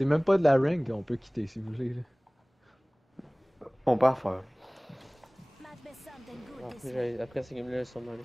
T'es même pas de la ring, on peut quitter si vous voulez. là. On peut faire. Après, ces games-là, sûrement le.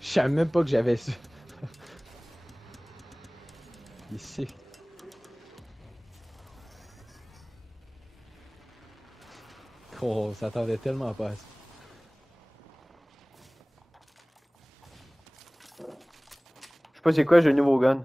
Je savais même pas que j'avais ça. Ici. Oh, on s'attendait tellement pas à ça. Je pas c'est quoi, j'ai le nouveau gun?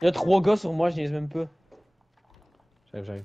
Il y a trois gars sur moi, je niaise même pas. J'arrive, j'arrive.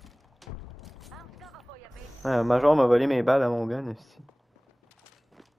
Ouais, un major m'a volé mes balles à mon gun. dans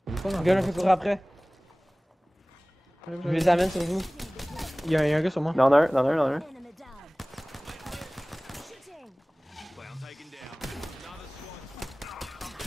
Le le gars, fait courir après. Je les amène sur vous. Il y, a, il y a un gars sur moi. Dans un, dans un, dans un.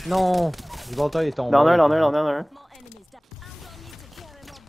Non! Gibraltar est tombé. Dans un, dans un, dans un, dans un.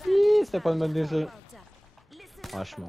Hi, C'était pas une bonne ça. Franchement.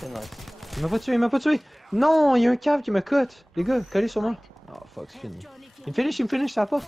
C'est nice. Il m'a pas tué, il m'a pas tué! Non, il y a un cave qui me cote! Les gars, collez sur moi. Oh fuck, c'est fini. Il me finish, il me finish, ça va pas.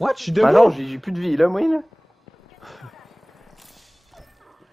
What? Je suis debout! Major, j'ai j'ai plus de vie là, moi là.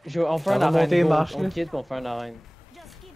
Je- On fait un va arène. marche, On là. quitte, on fait un arène.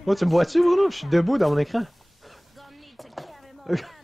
Oh, tu me vois-tu, Bruno? Je suis debout dans mon écran.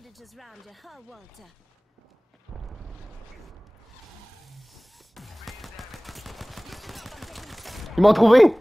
Ils m'ont trouvé!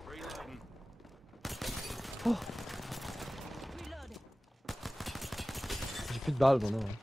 J'ai plus de balles, Bruno. hein.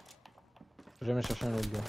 Faut jamais chercher un autre gars.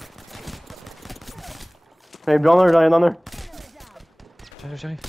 Hey, un, dans un, dans un. J'arrive, j'arrive.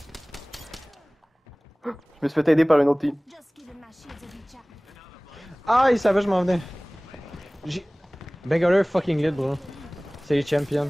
Je me suis fait aider par une autre team. Ah, il savait que je m'en venais. J'ai. Bangalore fucking lit, Bruno. C'est les champions.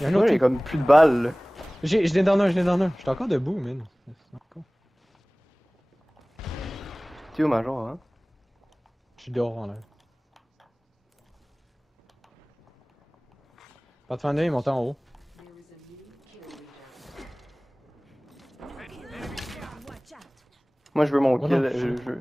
Il y a un autre qui- comme plus de balles là. J'ai, je l'ai dans un, je l'ai dans un. J'étais encore debout, man. T'es où, Major, hein? Je suis dehors en l'air. Pathfinder, il monte en haut. Moi, je veux mon Oh kill. Je, je...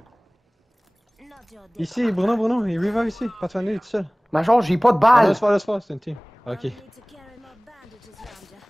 Ici, Bruno, Bruno, il revive ici. Pathfinder, il est tout seul. Major, j'ai pas de balles! laisse faire, laisse faire, c'est une team. Ok.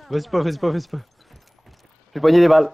Vas-y pas, vas-y pas, vas-y pas. J'ai pogné des balles.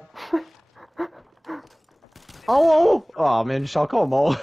En haut, en haut! Ah, man, je suis encore mort.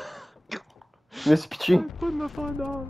Je me suis pitché. Pas de me faire d'armes.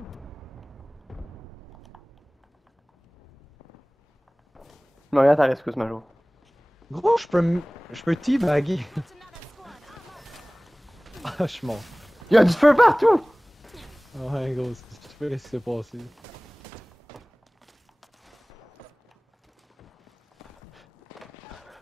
Me regarde à ta rescousse, Major. Gros, je peux Je peux teabaguer. Ah, je suis mort. Y'a du feu partout! Ouais, gros, c'est- ce qui s'est passé.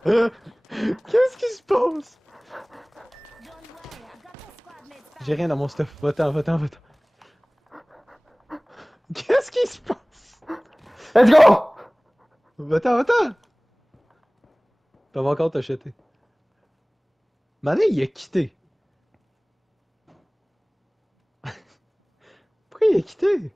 Qu'est-ce qui se passe? J'ai rien dans mon stuff. Va-t'en, va-t'en, va-t'en. Qu'est-ce qui se passe? Let's go! Va-t'en, va-t'en! Va encore t'acheter. Mané, il a quitté. Pourquoi il a quitté?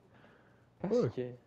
Que. J'ai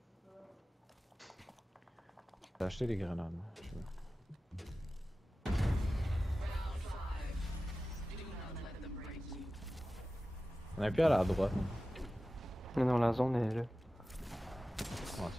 acheté des grenades. On a plus à la droite. Non, non, la zone est là. Bon.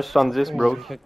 1,70 broke. Fait-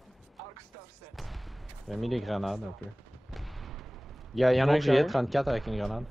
J'ai mis des grenades un peu. Il y, a- y en a un que j'ai hit 34 avec une grenade.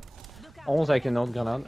11 avec une autre grenade.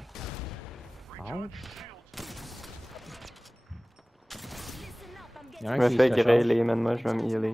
Il y en a Je un me qui griller, recharge. man. Moi, je vais me healer.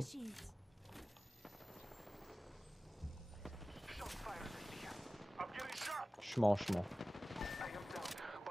Suis mort, je suis mort.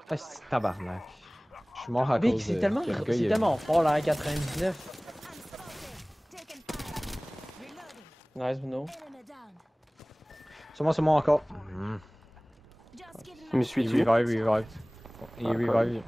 Ah, c'est tabarnak. Je suis mort à Big, cause c'est de- tellement, c'est il tellement fort la 99. Nice, Bruno. Sur moi, sur moi encore. Je me suis Il revive, il revive. Il Ah, revive.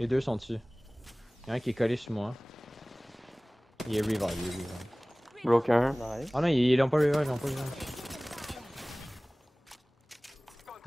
Les deux sont dessus. Il y en a un qui est collé sur moi. Il est revive, il est revive. Broke un. Nice. Oh non, ils ils l'ont pas revive, ils l'ont pas revive.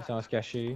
Se cacher.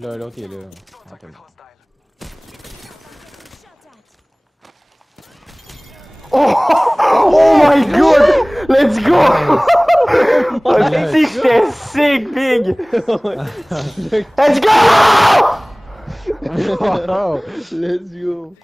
Là, l'autre est là. Ah. Oh! Oh my god! Let's go! Oh, je dis que c'était sick, big! Let's go! Wow! Let's go.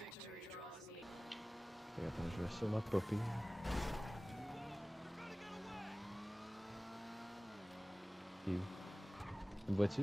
Sûrement est où? Tu me vois-tu?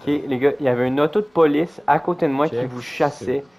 Ok, les gars, il y avait une auto de police à côté de moi qui vous chassait.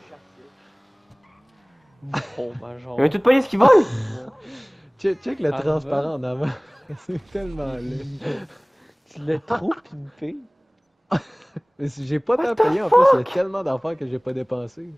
Oh, major. Il y a une auto de police qui vole! Check, check le Ah, transparent en avant. C'est tellement laid. Tu l'as trop pimpé. Mais si j'ai pas tant payé en plus, il y a tellement d'affaires que j'ai pas dépensé.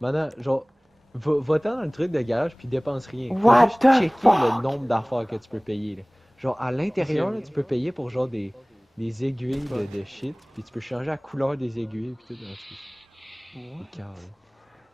Maintenant, genre, va- va-t'en dans le truc de garage puis dépense rien. Faut What juste the checker fuck? le nombre d'affaires que tu peux payer. là. Genre, à l'intérieur, tu peux payer pour genre des, des aiguilles de, de shit, puis tu peux changer la couleur des aiguilles puis tout. dans carré.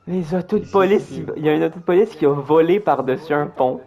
Les autos de police, il y a une auto de police qui a volé par-dessus un pont.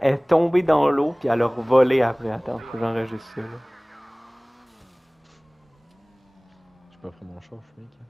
Elle est tombée dans l'eau, puis elle a volé après. Attends, faut que j'enregistre ça, là. J'ai pas pris mon suis mec.